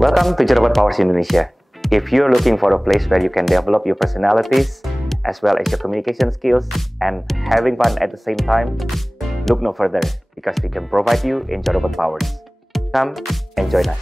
Welcome to John Robert Powers Indonesia. If you're looking for a place where you can develop your personalities as well as your communication skills and having fun at the same time, look no further because we can provide you in John Robert Powers. Come and join us.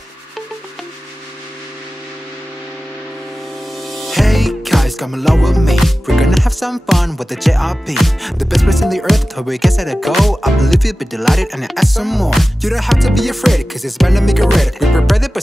Hey guys, come along with me. We're gonna have some fun with the JRP. The best place on the earth, till we get set to go. I believe you'll be delighted and ask some more. You don't have to be afraid, cause it's bound to make it red.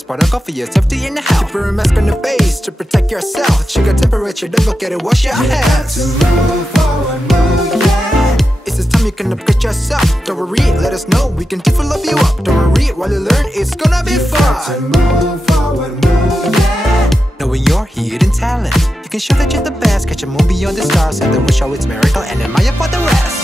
We prepare the best protocol for your safety and health. Keep a mask on the face to protect yourself. Check your temperature, don't forget to wash your hands. got to move forward, move, yeah. It's this time you can upgrade yourself. Don't worry, let us know. We can develop you up. Don't worry, while you learn, it's gonna be fun. Got to move forward, move, yeah. Knowing your hidden talent, you can show that you're the best. Catch a movie on the stars, and then we show its miracle and admire for the rest.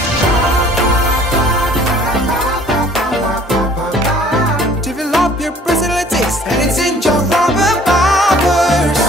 And it's in your Robert Powers.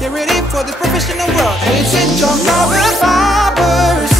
Get ready for the professional world, and it's in your Robert Powers.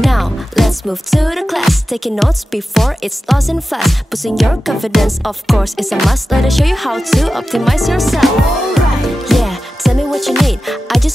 Now, let's move to the class. Taking notes before it's lost in fast. Boosting your confidence, of course, is a must. Let us show you how to optimize yourself. Yeah,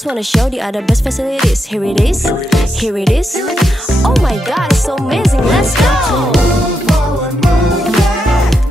wanna show the other best facilities. Here it is. Here it is. Oh my god, it's so amazing. Let's go!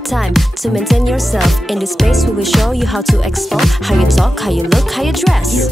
Time to maintain yourself. In this space, we will show you how to explore how you talk, how you look, how you dress.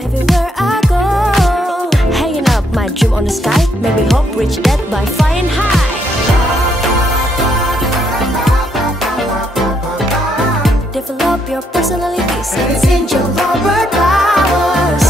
Everywhere I go, hanging up my dream on the sky. Make me hope reach that by flying high. Develop your personalities and it's in your Robert powers.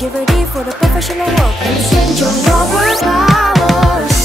Get ready for the professional world and it's in your Robert powers.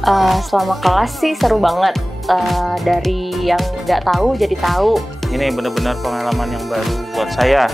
Eh, selama kelas sih seru banget. Eh, dari yang nggak tahu jadi tahu. Ini benar-benar pengalaman yang baru buat saya.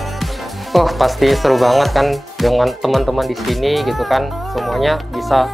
Oh pasti seru banget kan dengan teman-teman di sini gitu kan semuanya bisa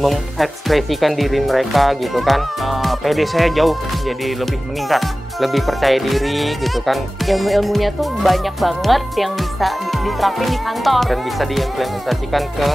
mengekspresikan diri mereka gitu kan Eh, PD saya jauh jadi lebih meningkat. lebih percaya diri gitu kan Ilmu-ilmunya tuh banyak banget yang bisa di- diterapin di kantor. dan bisa diimplementasikan ke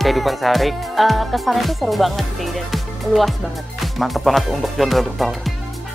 kehidupan sehari Eh, kesannya tuh seru banget sih dan luas banget Mantap banget untuk John Power.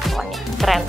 pokoknya. Keren.